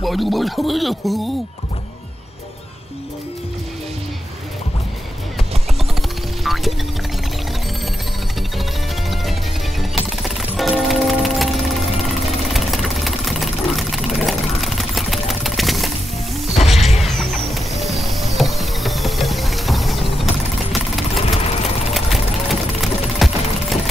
맞아 맞아 맞아